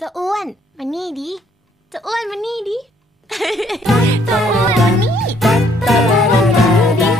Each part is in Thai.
จะอ้วนมานี่ดิจะอ้วนมานี่ดิจะอ้วนมานี่จะอ้วนมานี่ดิ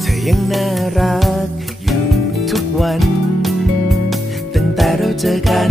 เธอยังน่ารักอยู่ทุกวัน แล้เจอกัน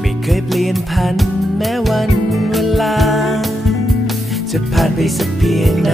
ไม่เคยเปลี่ยนพันแม้วันเวลา จะผ่านไปสักเพียงไหน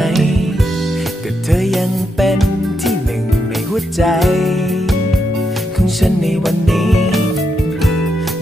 ก็เธอยังเป็นที่หนึ่งในหัวใจ ของฉันในวันนี้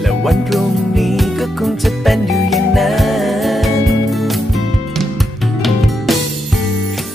และวันพรุ่งนี้ก็คงจะเป็นอยู่อย่างนั้น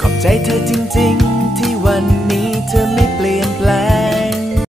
ขอบใจเธอจริง ๆ